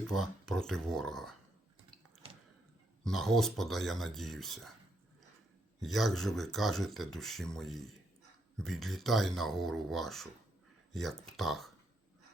Молитва проти ворога. На Господа я надіюся. Як же ви кажете душі моїй, відлітай на гору вашу, як птах,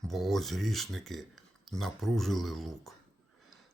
бо ось грішники напружили лук,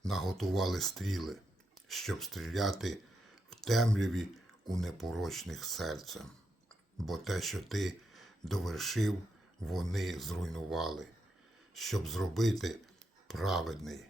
наготували стріли, щоб стріляти в темряві у непорочних серцем. Бо те, що ти довершив, вони зруйнували, щоб зробити праведний.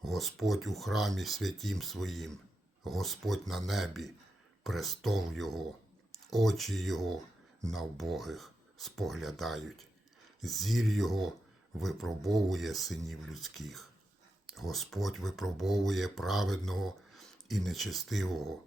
Господь у храмі святім своїм, Господь на небі, престол Його, очі Його на вбогих споглядають, зір Його випробовує синів людських. Господь випробовує праведного і нечестивого,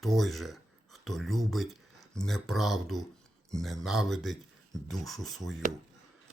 той же, хто любить неправду, ненавидить душу свою,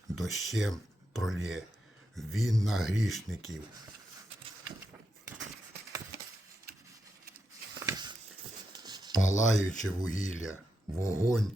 дощем пролє він на грішників. Палаюче вугілля, вогонь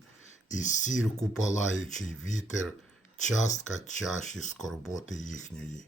і сірку палаючий вітер, частка чаші скорботи їхньої,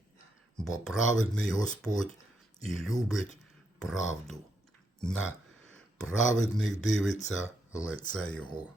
бо праведний Господь і любить правду. На праведних дивиться лице Його.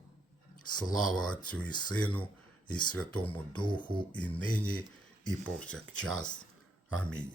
Слава Отцю і Сину, і Святому Духу, і нині, і повсякчас. Амінь.